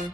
Oi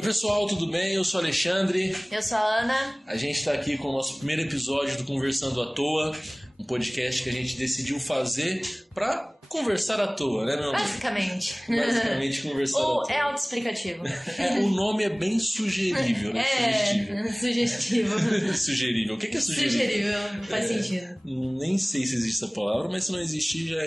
pessoal, tudo bem? Eu sou o Alexandre. Eu sou a Ana. A gente está aqui com o nosso primeiro episódio do Conversando à Toa, um podcast que a gente decidiu fazer para conversar à toa, né, amor? Basicamente. Basicamente conversar à Ou toa. é autoexplicativo. É, o nome é bem sugerível, né? É, sugestivo. Sugestível. sugerível. O que é sugerível? Sugerível, faz É. sentido. Nem sei se existe essa palavra, mas se não existir, já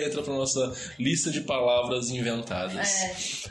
entra para nossa lista de palavras inventadas.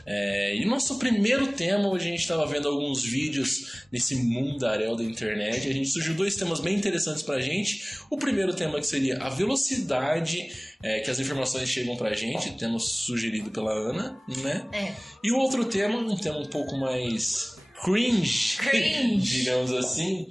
É, e nosso primeiro tema, hoje a gente estava vendo alguns vídeos nesse mundaréu da internet. A gente surgiu dois temas bem interessantes pra gente. O primeiro tema que seria a velocidade é, que as informações chegam pra gente, tema sugerido pela Ana, né? É. E o outro tema, um tema um pouco mais cringe, Cringe. digamos assim,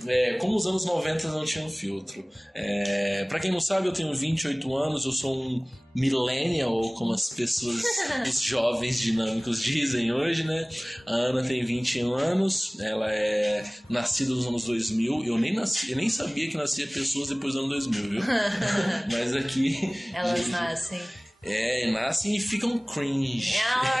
é, como os anos 90 não tinham filtro. É, para quem não sabe, eu tenho 28 anos, eu sou um millennial, ou como as pessoas, os jovens dinâmicos dizem hoje, né? A Ana tem 21 anos, ela é nascida nos anos 2000, eu nem, nasci, eu nem sabia que nascia pessoas depois do ano 2000, viu? Mas aqui... Elas nascem. É, nascem e ficam cringe. É a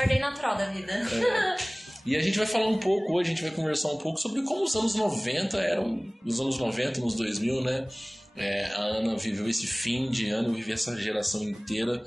ordem natural da vida. E a gente vai falar um pouco hoje, a gente vai conversar um pouco sobre como os anos 90 eram, os anos 90, nos 2000, né? É, a Ana viveu esse fim de ano, eu vivi essa geração inteira,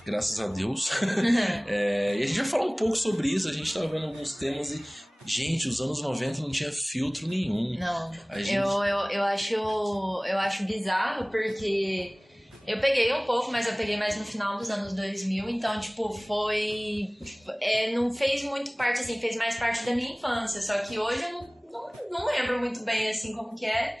graças a Deus. É, e a gente vai falar um pouco sobre isso, a gente tava vendo alguns temas e, gente, os anos 90 não tinha filtro nenhum. Não. Gente- Eu, eu, eu, acho, eu acho bizarro porque eu peguei um pouco, mas eu peguei mais no final dos anos 2000, então, tipo, foi. é, não fez muito parte, assim, fez mais parte da minha infância. Só que hoje eu não, não, não lembro muito bem, assim, como que é.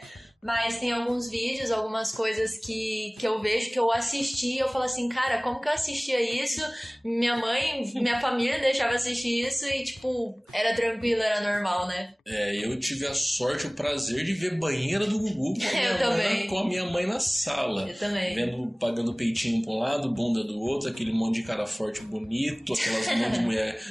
Mas tem alguns vídeos, algumas coisas que, que eu vejo, que eu assisti, eu falo assim, cara, como que eu assistia isso? Minha mãe, minha família deixava assistir isso e, tipo, era tranquilo, era normal, né? É, eu tive a sorte, o prazer de ver banheira do Gugu com a minha, Eu mãe, também. com a minha mãe na sala. Eu também. Vendo, pagando peitinho pra um lado, bunda do outro, aquele monte de cara forte bonito, aquelas monte de mulher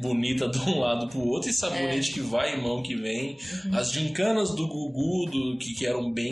bonita de um lado pro outro, e sabonete que vai e mão que vem. As gincanas do Gugu, do, que, que eram bem.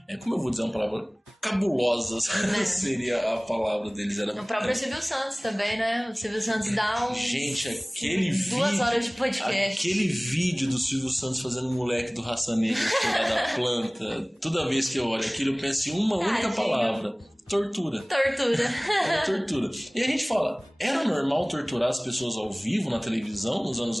É, como eu vou dizer uma palavra? Cabulosas seria a palavra deles. Era, O próprio Silvio Santos também, né? O Silvio Santos dá uns... Gente, aquele Duas vídeo- horas de podcast. Aquele vídeo do Silvio Santos fazendo o moleque do Raça Negra da planta. Toda vez que eu olho aquilo, eu penso em uma única Tadinho. palavra: tortura. Tortura. Era tortura. E a gente fala, era normal torturar as pessoas ao vivo na televisão nos anos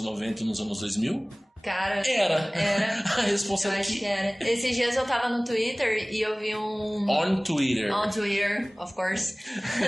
90 e nos anos 2000? Cara, Era. Era. A é acho que era. Esses dias eu tava no Twitter e eu vi um... on Twitter. On Twitter, of course.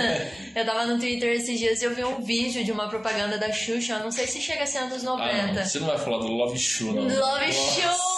eu tava no Twitter esses dias e eu vi um vídeo de uma propaganda da Xuxa. Eu não sei se chega a ser anos Ah, não, 90. você não vai falar do Love Shoe, não. Love. Shoes!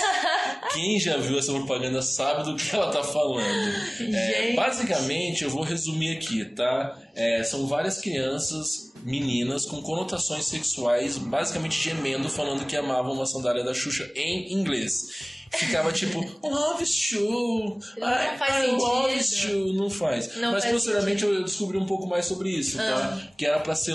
Quem já viu essa propaganda sabe do que ela tá falando. É, basicamente, eu vou resumir aqui, tá? É, são várias crianças, meninas, com conotações sexuais, basicamente gemendo, falando que amavam uma sandália da Xuxa em inglês. Ficava tipo, love shoe, I, I love shoe, não faz. Não Mas faz posteriormente eu descobri um pouco mais sobre isso, Ah. tá? Que era pra ser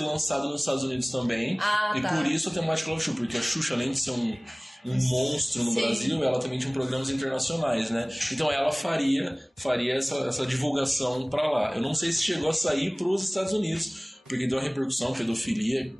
lançado nos Estados Unidos também. Ah, e tá. por isso a temática Love Shoe, porque a Xuxa, além de ser um, um monstro no Sim. Brasil, ela também tinha programas internacionais, né? Então ela faria, faria essa, essa divulgação pra lá. Eu não sei se chegou a sair pros Estados Unidos, porque deu uma repercussão, pedofilia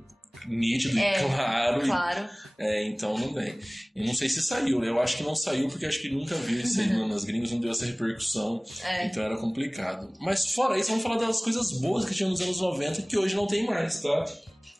nítido É, e claro. e- Claro. é, então não vem. Eu não sei se saiu, né? Eu acho que não saiu porque acho que nunca vi isso aí nas gringas, não deu essa repercussão. É. Então era complicado. Mas fora isso, vamos falar das coisas boas que tinha nos anos 90 que hoje não tem mais, tá?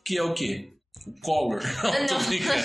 Que é o quê? O Collor. Não, tô Não. brincando.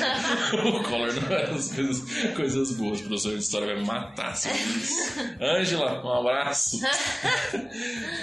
O Collor não era as coisas, coisas boas. O professor de história vai matar se isso. Ângela, um abraço.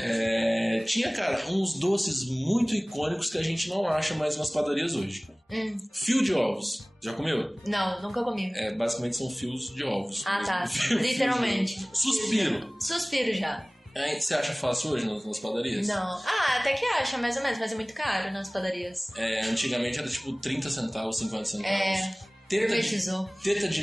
É, tinha, cara, uns doces muito icônicos que a gente não acha mais nas padarias hoje. Hum. Fio de ovos. Já comeu? Não, nunca comi. É, basicamente são fios de ovos. Ah, tá. Literalmente. Suspiro. Suspiro já. É, você acha fácil hoje nas, nas padarias? Não. Ah, até que acha, mais ou menos, mas é muito caro nas padarias. É, antigamente era tipo 30 centavos, 50 centavos. É, Teta de, teta de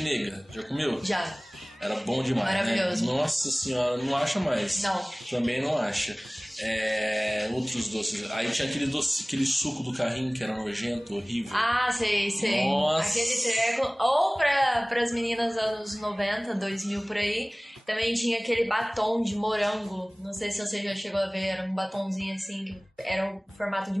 nega, já comeu? Já. Era bom demais, Maravilhoso. né? Nossa senhora, não acha mais. Não. Também não acha. É, outros doces. Aí tinha aquele doce, aquele suco do carrinho que era nojento, horrível. Ah, sei, sei. Nossa. Aquele treco. Ou pra, pras meninas anos 90, 2000 por aí, também tinha aquele batom de morango. Não sei se você já chegou a ver, era um batomzinho assim, que era um formato de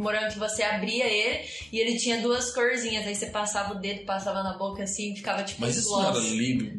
morango que você abria ele e ele tinha duas corzinhas. Aí você passava o dedo, passava na boca assim, ficava tipo Mas isso não era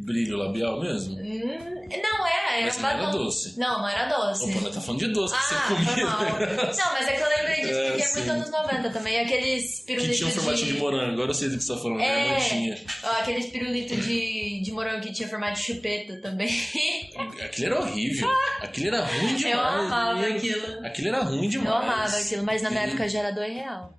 brilho labial mesmo? Hum, não era, era Mas um não era doce. Não, não era doce. Opa, nós tá falando de doce que Ah, você foi comia. Não, mas é que eu lembrei disso, É, porque é sim. muito anos 90 também. Aqueles Que pirulitos tinha um formatinho de morango. Agora eu sei do que você tá falando. É, É, não tinha. aqueles pirulitos de, de morango que tinha formato de chupeta também. Aquilo era horrível. Aquilo era ruim demais. Eu amava Meu- aquilo. Aquilo era ruim demais. Eu amava aquilo, mas na minha E- época já era dois real.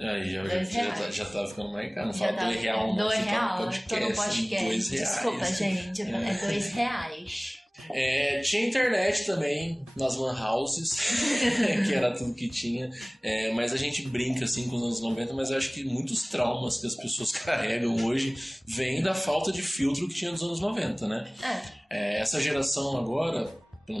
Aí, já, já, reais. tá- já tava ficando mais caro. Não Já fala dois real, não. Dois Você tá no real, tô no podcast. Dois reais. Desculpa, gente, é dois reais. É, tinha internet também nas lan houses, que era tudo que tinha. É, mas a gente brinca assim com os anos 90, mas eu acho que muitos traumas que as pessoas carregam hoje vêm da falta de filtro que tinha nos anos 90, né? É, É, essa geração agora, pelo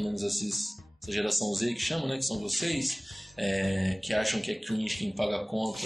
menos esses, essa geração Z que chama, né? Que são vocês, é, que acham que é cringe quem paga a conta,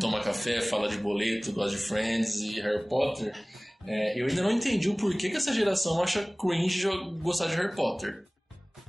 toma café, fala de boleto, gosta de Friends e Harry Potter. É, eu ainda não entendi o porquê que essa geração acha cringe gostar de Harry Potter.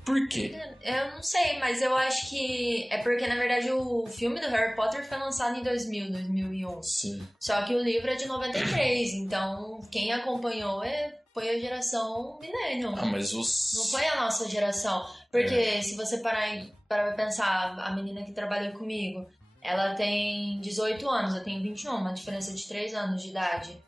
Por quê? eu não sei, mas eu acho que é porque, na verdade, o filme do Harry Potter foi lançado em 2000, 2001. Sim. Só que o livro é de 93, então quem acompanhou é, foi a geração Millennium. Ah, mas os. Não foi a nossa geração. Porque se você parar e parar pra pensar, a menina que trabalhou comigo, ela tem 18 anos, eu tenho 21, uma diferença de 3 anos de idade.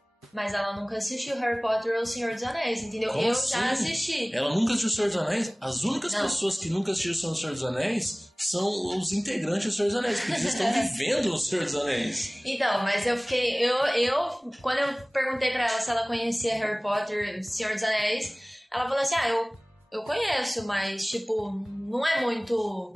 Mas ela nunca assistiu Harry Potter ou O Senhor dos Anéis, entendeu? Como eu assim? já assisti. Ela nunca assistiu O Senhor dos Anéis? As únicas Não. pessoas que nunca assistiram O Senhor dos Anéis são os integrantes do Senhor dos Anéis, porque eles estão vivendo no Senhor dos Anéis. Então, mas eu fiquei. Eu, eu, quando eu perguntei pra ela se ela conhecia Harry Potter, Senhor dos Anéis, ela falou assim: ah, eu, eu conheço, mas, tipo, não é muito.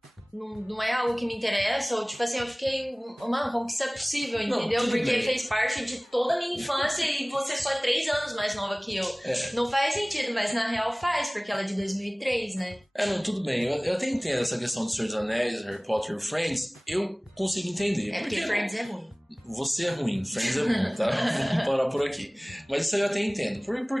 Não, não é algo que me interessa, ou tipo assim, eu fiquei, mano, como que isso é possível, Não, entendeu? tudo Porque bem. fez parte de toda a minha infância e você só é três anos mais nova que eu. É. Não faz sentido, mas na real faz, porque ela é de 2003, né? É, não, tudo bem. Eu, eu até entendo essa questão do Senhor dos Anéis, Harry Potter e Friends. Eu consigo entender. É porque Por que Friends é ruim. Você é ruim, Friends é bom, tá? Vamos parar por aqui. Mas isso eu até entendo. Por, por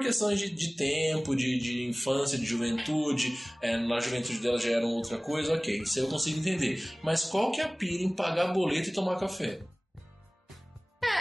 questões de, de tempo, de, de infância, de juventude. é, na juventude dela já era outra coisa, ok. Isso eu consigo entender. Mas qual que é a pira em pagar boleto e tomar café?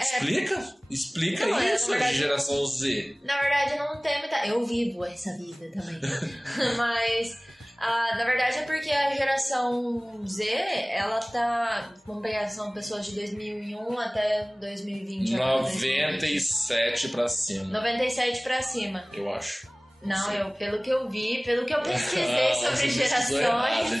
Explica? Explica É, Não, é, isso, verdade- geração Z. Na verdade, não tem muita. Eu vivo essa vida também. Mas, ah, na verdade, é porque a geração Z, ela tá. Vamos pegar, são pessoas de 2001 até 2020. agora, 2020. 97 pra cima, 97 pra cima. eu acho. Não, Sim. eu, pelo que eu vi, pelo que eu pesquisei Ah, sobre pesquisou errado, É gerações,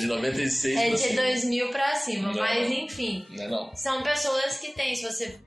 de 96 é de cima. 2000 pra cima. Não. Mas, enfim. Não é não. São pessoas que têm, se você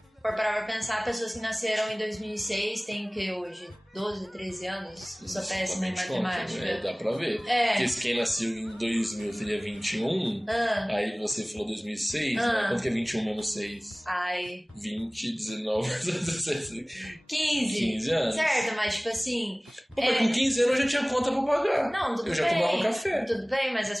for parar pra pensar, pessoas que nasceram em 2006 têm o que hoje? 12, 13 anos? Eu sou péssima em Exatamente conta, matemática. né? Dá pra ver. É. Porque se quem nasceu em 2000 teria 21, Ah, aí você falou 2006, Ah. né? Quanto que é 21 menos 6? ai, 20, 19, 17, 15. 15 anos. Certo, mas tipo assim. Pô, É. mas com 15 anos eu já tinha conta pra pagar. Não, tudo eu já bem. tomava café. Tudo bem, mas as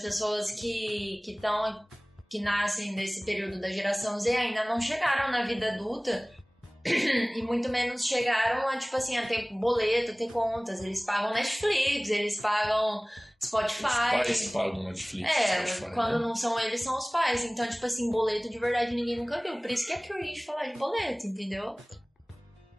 pessoas que que estão que nascem desse período da geração Z ainda não chegaram na vida adulta e muito menos chegaram a tipo assim a ter boleto, ter contas. Eles pagam Netflix, eles pagam Spotify. Os pais pagam Netflix, É, Spotify, quando né? não são eles, são os pais. Então, tipo assim, boleto de verdade ninguém nunca viu. Por isso que é cringe falar de boleto, entendeu?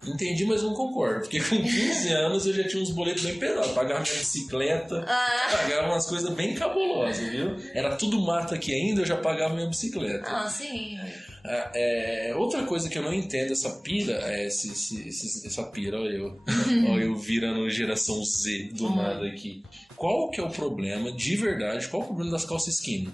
Entendi, mas não concordo. Porque com 15 anos eu já tinha uns boletos bem pesados. Pagava minha bicicleta, Ah, pagava umas coisas bem cabulosas, viu? Era tudo mato aqui ainda, eu já pagava minha bicicleta. ah sim. Ah, é, outra coisa que eu não entendo, essa pira, é esse, esse- esse- essa pira, olha eu, olha eu virando geração Z do Uhum. nada aqui. Qual que é o problema, de verdade, qual é o problema das calças skinny?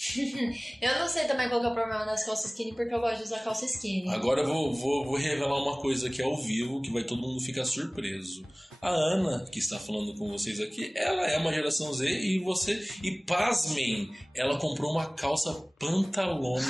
Eu não sei também qual que é o problema das calças skinny, porque eu gosto de usar calça skinny. Agora eu vou, vou, vou revelar uma coisa aqui ao vivo, que vai todo mundo ficar surpreso. A Ana, que está falando com vocês aqui, ela é uma geração Z e você. E pasmem, ela comprou uma calça pantalona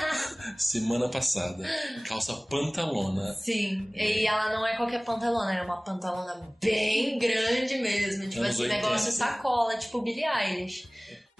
semana passada. Calça pantalona. Sim, e ela não é qualquer pantalona, é uma pantalona bem grande mesmo. Tipo Anos assim, 80. negócio sacola, tipo Billie Eilish.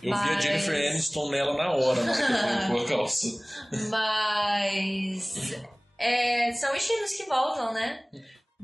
Eu vi a Mas- Jennifer Aniston nela na hora, na hora que ela colocou a calça. Mas é, são estilos que voltam, né?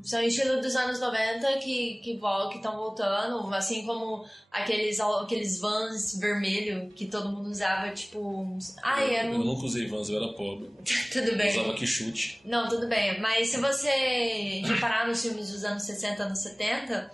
São estilos dos anos 90 que que vol- que estão voltando, assim como aqueles aqueles vans vermelho que todo mundo usava, tipo, ai, Eu um... nunca usei Vans, eu era pobre. tudo Eu bem. usava que chute. Não, tudo bem. Mas se você reparar nos filmes dos anos 60, anos 70,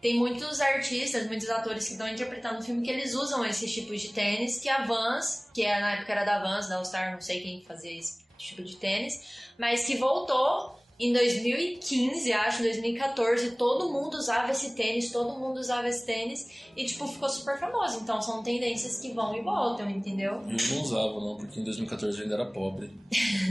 tem muitos artistas, muitos atores que estão interpretando o filme que eles usam esses tipos de tênis, que a Vans, que é, na época era da Vans, da All Star, não sei quem fazia esse tipo de tênis, mas que voltou em 2015, acho, 2014, todo mundo usava esse tênis, todo mundo usava esse tênis e, tipo, ficou super famoso. Então, são tendências que vão e voltam, entendeu? Eu não usava, não, porque em 2014 eu ainda era pobre.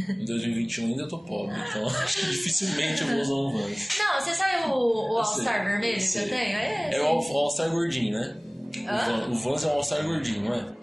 Em 2021 eu ainda tô pobre, então acho que dificilmente eu vou usar um Vans. Não, você sabe o, o All-Star vermelho eu que eu tenho? É. É o All- All-Star gordinho, né? O? Van- O Vans é um All-Star gordinho, não é?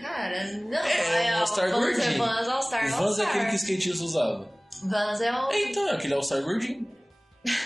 Cara, não. É, é um All-Star gordinho. é Vans, All-Star, O Vans é aquele que os skatistas usavam. Vans é o... Então, é aquele All-Star gordinho.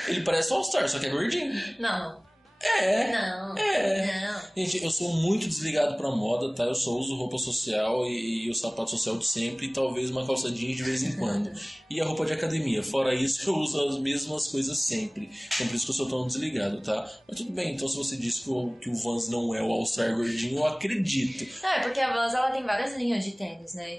Ele parece um All-Star, só que é gordinho. Não. É. Não. É. Não. Gente, eu sou muito desligado pra moda, tá? Eu só uso roupa social e, e o sapato social de sempre e talvez uma calça jeans de vez em quando. E a roupa de academia. Fora isso, eu uso as mesmas coisas sempre. Então por isso que eu sou tão desligado, tá? Mas tudo bem, então se você disse que o, que o Vans não é o All-Star gordinho, eu acredito. Não, é porque a Vans ela tem várias linhas de tênis, né?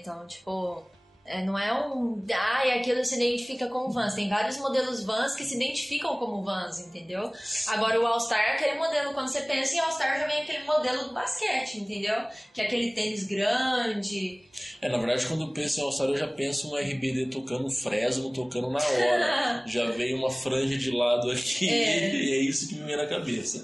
Então, tipo, é, não é um. Ai, aquilo se identifica como Vans. Tem vários modelos Vans que se identificam como Vans, entendeu? Agora o All-Star é aquele modelo, quando você pensa em All-Star já vem aquele modelo do basquete, entendeu? Que é aquele tênis grande. É, na verdade, quando eu penso em All-Star, eu já penso no RBD tocando Fresno, tocando na hora. já veio uma franja de lado aqui É. e é isso que me vem na cabeça.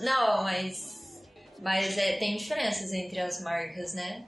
Não, mas. Mas é, tem diferenças entre as marcas, né?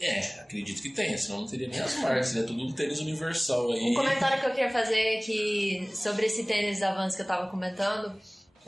É, acredito que tenha, senão não teria nem as marcas, é tudo um tênis universal aí. Um comentário que eu queria fazer é que sobre esse tênis da Vans que eu tava comentando,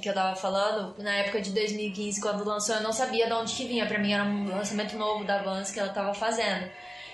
que eu tava falando, na época de 2015, quando lançou, eu não sabia de onde que vinha. Pra mim era um lançamento novo da Vans que ela tava fazendo.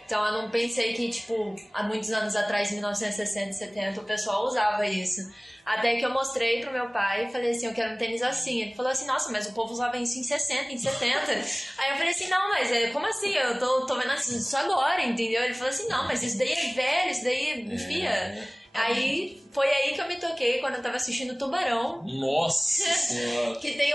Então eu não pensei que, tipo, há muitos anos atrás, em 1960, 70, o pessoal usava isso. Até que eu mostrei pro meu pai e falei assim, eu quero um tênis assim. Ele falou assim, nossa, mas o povo usava isso em 60, em 70. Aí eu falei assim, não, mas é, como assim? Eu tô, tô vendo isso agora, entendeu? Ele falou assim, não, mas isso daí é velho, isso daí, É. Aí foi aí que eu me toquei quando eu tava assistindo Tubarão. Nossa senhora. Que tem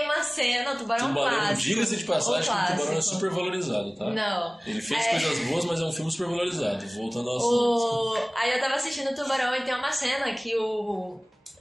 uma cena, Tubarão, Tubarão, clássico. diga-se de passagem O que o Tubarão é super valorizado, tá? Não. Ele fez É. coisas boas, mas é um filme super valorizado. Voltando ao assunto. O... Aí eu tava assistindo Tubarão e tem uma cena que o,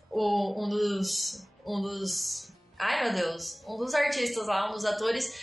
o um dos um dos ai meu Deus, um dos artistas lá, um dos atores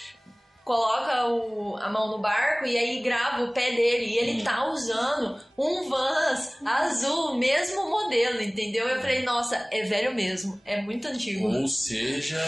coloca o, a mão no barco e aí grava o pé dele e ele tá usando um Vans azul, mesmo modelo, entendeu? Eu falei, nossa, é velho mesmo, é muito antigo. Ou seja,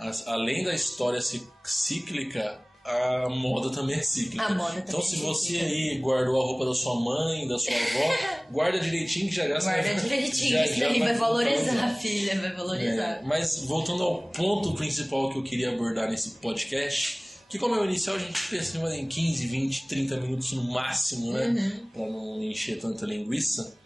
as- além da história cíclica, a moda também é cíclica. A moda então, também se é você cíclica. aí guardou a roupa da sua mãe, da sua avó, guarda direitinho que já gasta Guarda direitinho, já- isso daí vai a valorizar, usar. filha, vai valorizar. É, mas voltando ao ponto principal que eu queria abordar nesse podcast, que como é o inicial, a gente pensa em 15, 20, 30 minutos no máximo, né? Uhum. Pra não encher tanta linguiça.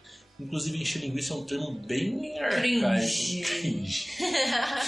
Inclusive, encher linguiça é um termo bem Cringe. arcaico. Cringe.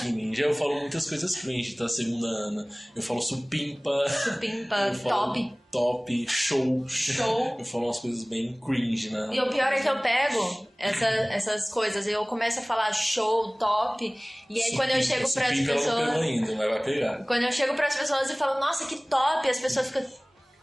Cringe. Eu falo muitas coisas cringe, tá? Segunda Ana. Eu falo supimpa. Supimpa, top. Top, show. Show. Eu falo umas coisas bem cringe, né? E o pior é que eu pego essa- essas coisas, eu começo a falar show, top, e aí quando eu chego Supimpa não pegou pessoas. ainda, mas vai pegar. Quando eu chego pras pessoas e falo, nossa, que top, as pessoas ficam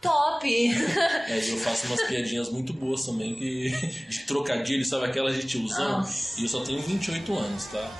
top. Mas eu faço umas piadinhas muito boas também, que de trocadilho, sabe aquelas de tiozão? Nossa. E eu só tenho 28 anos, tá?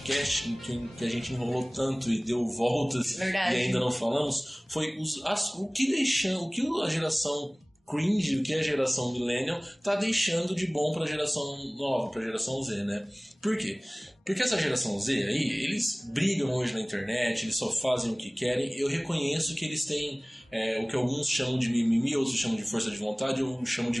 Que, que a gente enrolou tanto e deu voltas Verdade. e ainda não falamos, foi os, as- o que deixando, o que a geração cringe, o que a geração millennial tá deixando de bom pra geração nova, pra geração Z, né? Por quê? Porque essa geração Z aí, eles brigam hoje na internet, eles só fazem o que querem. Eu reconheço que eles têm é, o que alguns chamam de mimimi, outros chamam de força de vontade, eu chamo de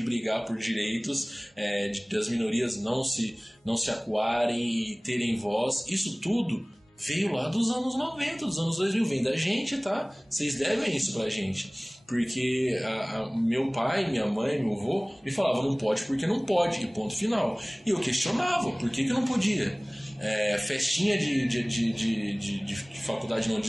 brigar por direitos é, de, das minorias não se, não se acuarem e terem voz. Isso tudo veio lá dos anos 90, dos anos 2000, vem da gente, tá? Vocês devem isso pra gente. Porque a, a, meu pai, minha mãe, meu avô me falavam não pode porque não pode, e ponto final. E eu questionava por que, que não podia. É, festinha de, de, de, de, de faculdade, não, de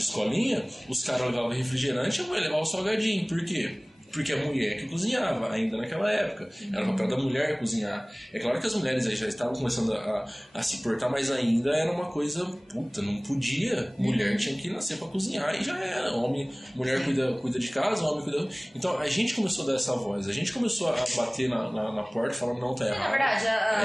escolinha, os caras levavam refrigerante eu vou levar o salgadinho. Por quê? Porque a mulher que cozinhava, ainda naquela época. Era o papel da mulher cozinhar. É claro que as mulheres aí já estavam começando a, a se portar, mas ainda era uma coisa, puta, não podia. Mulher tinha que nascer para cozinhar e já era. Homem, mulher cuida, cuida de casa, homem cuida. Então a gente começou a dar essa voz. A gente começou a bater na, na, na porta falando, não, tá errado. Na verdade, a, a,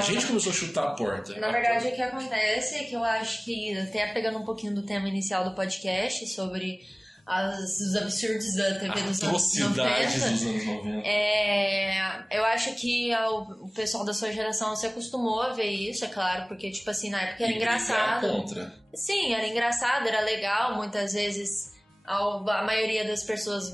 gente começou a chutar a porta. Na verdade, o que acontece é que eu acho que, até pegando um pouquinho do tema inicial do podcast sobre as, os absurdos da TV dos anos 90. dos anos 90. É, eu acho que o pessoal da sua geração se acostumou a ver isso, é claro, porque, tipo assim, na época era E engraçado. contra. Sim, era engraçado, era legal, muitas vezes a maioria das pessoas,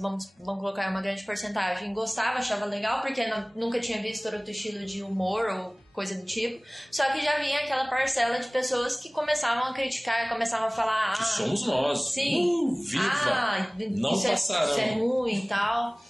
vamos, vamos colocar uma grande porcentagem, gostava, achava legal, porque não- nunca tinha visto outro estilo de humor ou coisa do tipo. Só que já vinha aquela parcela de pessoas que começavam a criticar, começavam a falar, ah, somos nós. Sim. Uh, viva! ah, Não isso, é, isso é ruim e tal.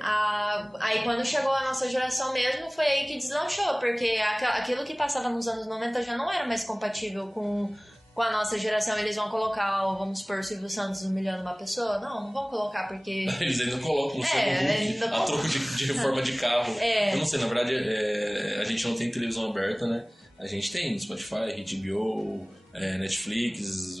Ah, aí quando chegou a nossa geração mesmo, foi aí que deslanchou, porque aquilo que passava nos anos 90 já não era mais compatível com, com a nossa geração. Eles vão colocar, ó, vamos supor, o Silvio Santos humilhando uma pessoa? Não, não vão colocar, porque. Eles ainda colocam no É, seu ainda a troco de, de reforma de carro. É. Eu não sei, na verdade, é, a gente não tem televisão aberta, né? A gente tem Spotify, HBO, é, Netflix,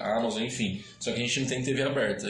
Amazon, enfim. Só que a gente não tem TV aberta.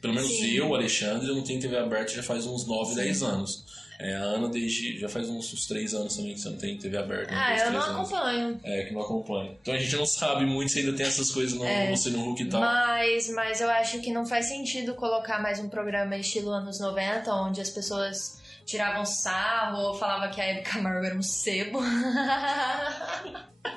Pelo menos Sim. eu, Alexandre, eu não tenho TV aberta já faz uns 9, 10 anos. É, a Ana desde, já faz uns, uns 3 anos também que você não tem TV aberta. uns Ah, dois, eu não três anos. acompanho. É, que não acompanha. Então a gente não sabe muito se ainda tem essas coisas no, É. você no Hulk e tal. Mas, mas eu acho que não faz sentido colocar mais um programa estilo anos 90, onde as pessoas tiravam sarro ou falavam que a Hebe Camargo era um sebo.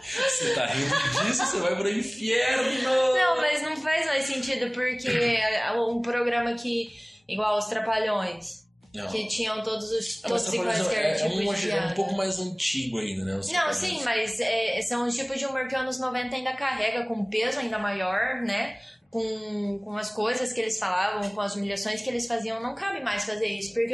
Você tá rindo disso, você vai pro inferno! Não, mas não faz mais sentido, porque é um programa que, igual os Trapalhões, Não. que tinham todos os Ah, todos iguais que é, era é, tipo um, de é um pouco mais antigo ainda, né? Não, Trapalhões. sim, mas é, são os tipos de humor que anos 90 ainda carrega com um peso ainda maior, né? Com, com as coisas que eles falavam, com as humilhações que eles faziam, não cabe mais fazer isso, porque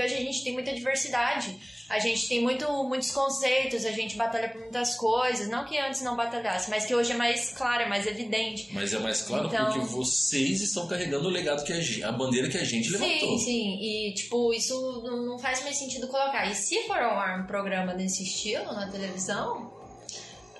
hoje a gente tem muita diversidade, a gente tem muito, muitos conceitos, a gente batalha por muitas coisas, não que antes não batalhasse, mas que hoje é mais claro, é mais evidente. Mas é mais claro Então- porque vocês estão carregando o legado que a, a bandeira que a gente levantou. Sim, sim. E, tipo, isso não faz mais sentido colocar. E se for um programa desse estilo na televisão,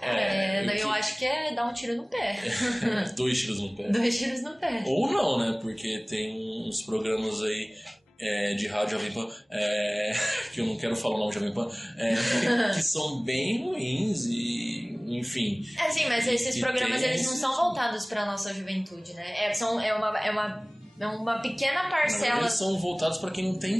É, é, que- eu acho que é dar um tiro no pé. Dois tiros no pé. Dois tiros no pé. Ou não, né? Porque tem uns programas aí é, de rádio Jovem Pan, é, que eu não quero falar o nome Jovem Pan, é, que, são bem ruins e, enfim. É, sim, mas esses programas eles não são voltados pra nossa juventude, né? É, são, é, uma, é, uma, uma pequena Na verdade, parcela. eles são voltados para quem não tem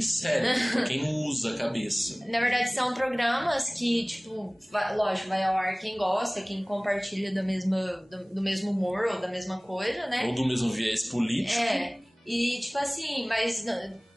cérebro, pra quem não usa a cabeça. Na verdade, são programas que, tipo, vai- lógico, vai ao ar quem gosta, quem compartilha do mesmo, do, do mesmo humor ou da mesma coisa, né? Ou do mesmo viés político. É, e tipo assim, mas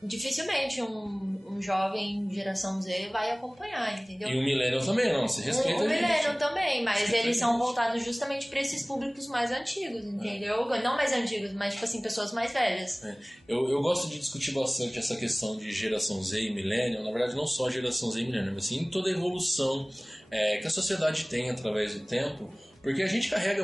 dificilmente um, um jovem geração Z vai acompanhar, entendeu? E o Millennial também, não. Você respeita o a gente. Millennium também, mas Respeita eles são voltados justamente pra esses públicos mais antigos, entendeu? Não mais antigos, mas tipo assim, pessoas mais velhas. Eu, eu gosto de discutir bastante essa questão de geração Z e millennial, na verdade não só geração Z e millennial, mas sim toda a evolução é, que a sociedade tem através do tempo, porque a gente carrega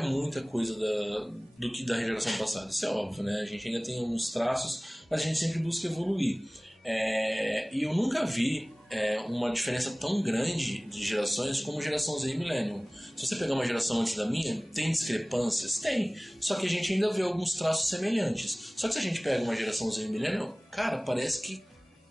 muita coisa da, do que da geração passada, isso é óbvio, né? A gente ainda tem alguns traços, mas a gente sempre busca evoluir. É, e eu nunca vi é, uma diferença tão grande de gerações como geração Z e millennial. Se você pegar uma geração antes da minha, tem discrepâncias? Tem. Só que a gente ainda vê alguns traços semelhantes. Só que se a gente pega uma geração Z e millennial, cara, parece que,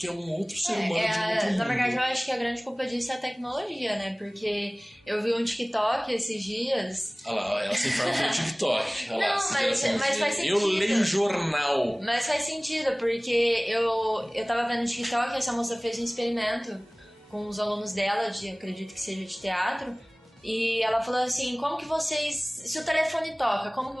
que é um outro ser humano É, de é, mundo. na verdade, eu acho que a grande culpa disso é a tecnologia, né? Porque eu vi um TikTok esses dias Olha lá, ela se informa pelo TikTok. Olha lá, Não, essa mas- geração mas Z. faz Eu sentido. leio jornal. Mas faz sentido, porque eu, eu tava vendo no TikTok, essa moça fez um experimento com os alunos dela, de acredito que seja de teatro, e ela falou assim, como que vocês. Se o telefone toca, como que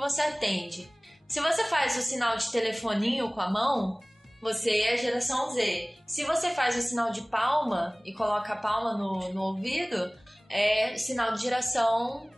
você atende? Se você faz o sinal de telefoninho com a mão, você é a geração Z. Se você faz o sinal de palma e coloca a palma no, no ouvido, é sinal de geração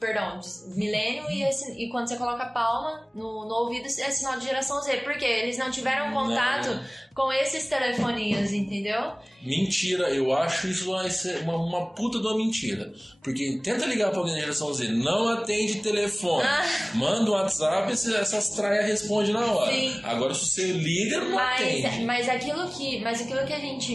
perdão, de milênio e, esse, e quando você coloca a palma no, no ouvido é sinal de geração Z, porque eles não tiveram contato Não. Com esses telefoninhos, entendeu? Mentira, eu acho isso uma, uma, uma puta de uma mentira. Porque tenta ligar pra alguém da geração Z, não atende telefone. Ah. Manda um WhatsApp, esse- essas traias respondem na hora. Sim. Agora, se você liga, não Mas, atende. mas, aquilo que, mas aquilo que a gente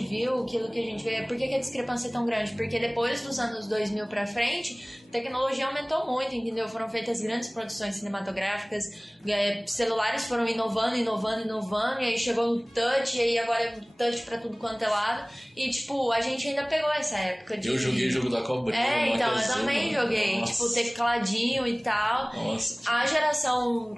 viu, aquilo que a gente vê, por que, que a discrepância é tão grande? Porque depois dos anos 2000 pra frente, a tecnologia aumentou muito, entendeu? Foram feitas grandes produções cinematográficas, é, celulares foram inovando, inovando, inovando, e aí chegou o touch, e aí agora é touch pra tudo quanto é lado. E, tipo, a gente ainda pegou essa época de... Eu joguei o jogo da cobrinha. É, então, eu também mano. joguei, Nossa. tipo, tecladinho e tal. Nossa. A geração,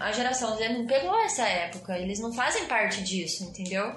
a geração Z não pegou essa época, eles não fazem parte disso, entendeu?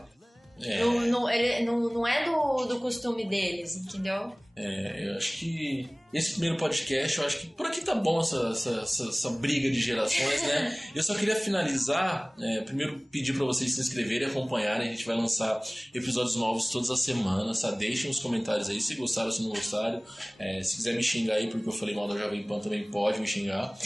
É, Não, não, ele- não, não é do, do costume deles, entendeu? É, eu acho que esse primeiro podcast, eu acho que por aqui tá bom essa, essa, essa- essa briga de gerações, né? Eu só queria finalizar, é, primeiro pedir pra vocês se inscreverem e acompanharem. A gente vai lançar episódios novos todas as semanas, tá? Deixem os comentários aí se gostaram, se não gostaram. É, se quiser me xingar aí porque eu falei mal da Jovem Pan, também pode me xingar.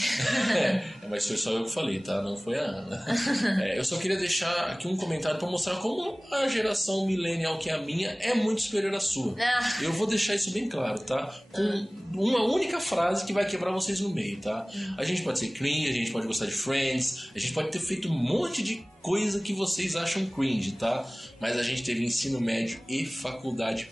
É, mas foi só eu que falei, tá? Não foi a Ana. É, eu só queria deixar aqui um comentário pra mostrar como a geração millennial, que é a minha, é muito superior à sua. Ah. Eu vou deixar isso bem claro, tá? Com uma única frase que vai quebrar vocês no meio, tá? A gente pode ser cringe, a gente pode gostar de Friends, a gente pode ter feito um monte de coisa que vocês acham cringe, tá? Mas a gente teve ensino médio e faculdade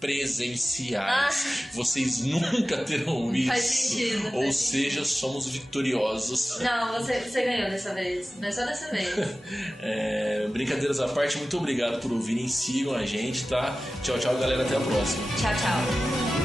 presenciais. Vocês nunca terão isso. Faz sentido, Ou faz seja, somos vitoriosos. Não, você, você ganhou dessa vez, mas só dessa vez. É, brincadeiras à parte, muito obrigado por ouvirem. Sigam a gente, tá? Tchau, tchau, galera. Até a próxima. Tchau, tchau.